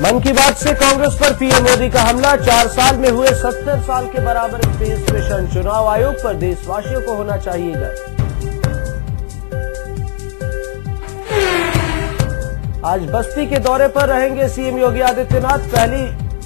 मन की बात से कांग्रेस पर पीएम मोदी का हमला, चार साल में हुए सत्तर साल के बराबर स्पेस मिशन चुनाव आयोग पर देशवासियों को होना चाहिए डर। आज बस्ती के दौरे पर रहेंगे सीएम योगी आदित्यनाथ। पहली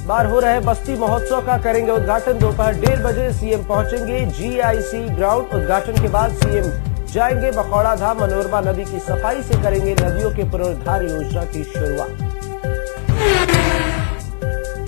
बार हो रहे बस्ती महोत्सव का करेंगे उद्घाटन। दोपहर डेढ़ बजे सीएम पहुँचेंगे जीआईसी ग्राउंड। उद्घाटन के बाद सीएम जाएँगे बखौड़ा धाम। मनोरमा नदी की सफ़ाई से करेंगे नदियों के पुनरुद्धार योजना की शुरुआत।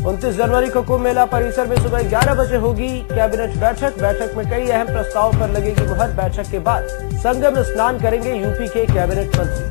उनतीस जनवरी को कुंभ मेला परिसर में सुबह 11 बजे होगी। कैबिनेट बैठक बैठक में कई अहम प्रस्ताव पर लगेगी मुहर। बैठक के बाद संगम स्नान करेंगे यूपी के कैबिनेट मंत्री।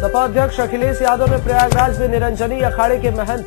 सपा अध्यक्ष अखिलेश यादव ने प्रयागराज में निरंजनी अखाड़े के महंत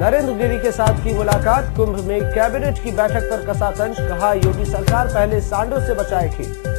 नरेंद्र गिरी के साथ की मुलाकात। कुंभ में कैबिनेट की बैठक पर कसा तंज कहा, योगी सरकार पहले सांडों से बचाए खेत।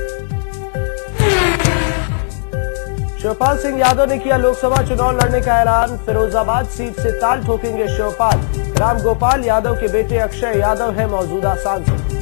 शिवपाल सिंह यादव ने किया लोकसभा चुनाव लड़ने का ऐलान। फिरोजाबाद सीट से ताल ठोकेंगे शिवपाल। राम गोपाल यादव के बेटे अक्षय यादव है मौजूदा सांसद।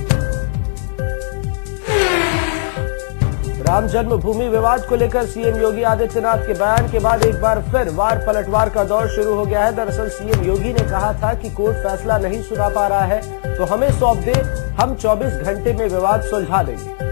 राम जन्मभूमि विवाद को लेकर सीएम योगी आदित्यनाथ के बयान के बाद एक बार फिर वार पलटवार का दौर शुरू हो गया है। दरअसल सीएम योगी ने कहा था कि कोर्ट फैसला नहीं सुना पा रहा है तो हमें सौंप दे, हम 24 घंटे में विवाद सुलझा देंगे।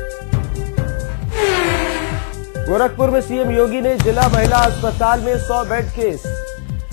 गोरखपुर में सीएम योगी ने जिला महिला अस्पताल में 100 बेड के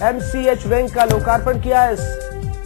एमसीएच विंग का लोकार्पण किया इस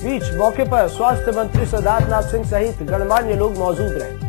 बीच मौके पर स्वास्थ्य मंत्री सिद्धार्थ नाथ सिंह सहित गणमान्य लोग मौजूद रहे।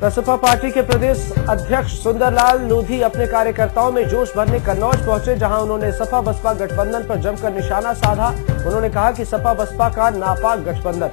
बसपा पार्टी के प्रदेश अध्यक्ष सुंदरलाल लोधी अपने कार्यकर्ताओं में जोश भरने कन्नौज पहुँचे, जहाँ उन्होंने सपा बसपा गठबंधन पर जमकर निशाना साधा। उन्होंने कहा कि सपा बसपा का नापाक गठबंधन।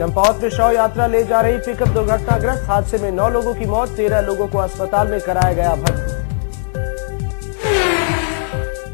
चंपावत में शव यात्रा ले जा रही पिकअप दुर्घटनाग्रस्त हादसे में नौ लोगों की मौत, तेरह लोगों को अस्पताल में कराया गया भर्ती।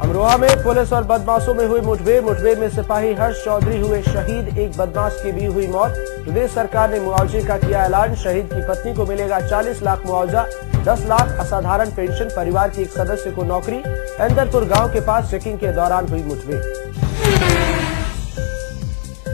अमरोहा में पुलिस और बदमाशों में हुई मुठभेड़ मुठभेड़ में सिपाही हर्ष चौधरी हुए शहीद, एक बदमाश की भी हुई मौत। प्रदेश सरकार ने मुआवजे का किया ऐलान, शहीद की पत्नी को मिलेगा 40 लाख मुआवजा 10 लाख असाधारण पेंशन, परिवार के एक सदस्य को नौकरी। अंदरपुर गाँव के पास चेकिंग के दौरान हुई मुठभेड़।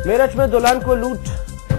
मेरठ में दुल्हन को लूट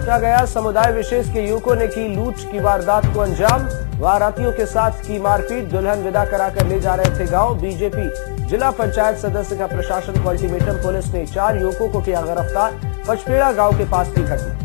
किया गया। समुदाय विशेष के युवकों ने की लूट की वारदात को अंजाम। वारातियों के साथ की मारपीट। दुल्हन विदा कराकर ले जा रहे थे गाँव। बीजेपी जिला पंचायत सदस्य का प्रशासन को अल्टीमेटम पुलिस ने चार युवकों को किया गिरफ़्तार। पचपेड़ा गाँव के पास की घटना।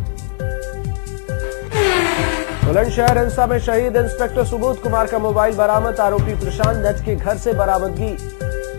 बुलंदशहर हिंसा में शहीद इंस्पेक्टर सुबोध कुमार का मोबाइल बरामद। आरोपी प्रशांत दत्त के घर से बरामदगी।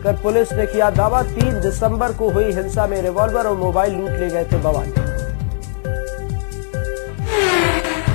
कर पुलिस ने किया दावा। तीन दिसंबर को हुई हिंसा में रिवॉल्वर और मोबाइल लूट ले गए थे बवाली।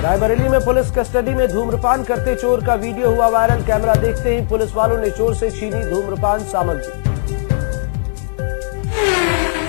रायबरेली में पुलिस कस्टडी में धूम्रपान करते चोर का वीडियो हुआ वायरल। कैमरा देखते ही पुलिस वालों ने चोर से छीनी धूम्रपान सामग्री।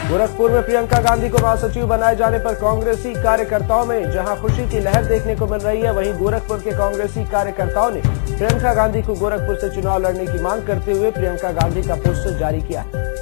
गोरखपुर में प्रियंका गांधी को महासचिव बनाए जाने पर कांग्रेसी कार्यकर्ताओं में जहाँ खुशी की लहर देखने को मिल रही है, वहीं गोरखपुर के कांग्रेसी कार्यकर्ताओं ने प्रियंका गांधी को गोरखपुर से चुनाव लड़ने की मांग करते हुए प्रियंका गांधी का पोस्टर जारी किया है।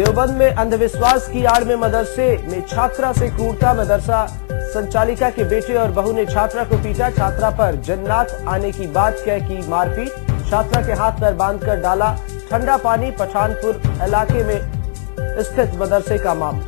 देवबंद में अंधविश्वास की आड़ में मदरसे में छात्रा से क्रूरता मदरसा, संचालिका के बेटे और बहू ने छात्रा को पीटा, छात्रा पर जन्नात आने की बात कह की मारपीट। छात्रा के हाथ पैर बांधकर डाला ठंडा पानी, पठानपुर इलाके में स्थित मदरसे का मामला।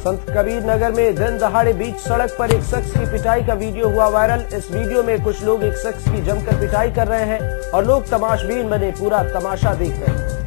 संत कबीर नगर में दिन दहाड़े बीच सड़क पर एक शख्स की पिटाई का वीडियो हुआ वायरल। इस वीडियो में कुछ लोग एक शख्स की जमकर पिटाई कर रहे हैं और लोग तमाशबीन बने, पूरा तमाशा देख रहे हैं।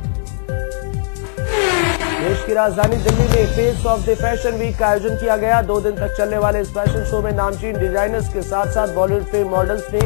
देश की राजधानी दिल्ली में face of the fashion week का आयोजन किया गया। दो दिन तक चलने वाले इस फ़ैशन शो में नामचीन डिजाइनर्स के साथ साथ बॉलीवुड फेम मॉडल्स ने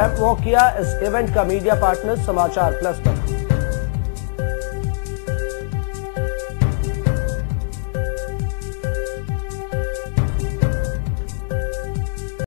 रैप वॉक किया। इस इवेंट का मीडिया पार्टनर समाचार प्लस पर।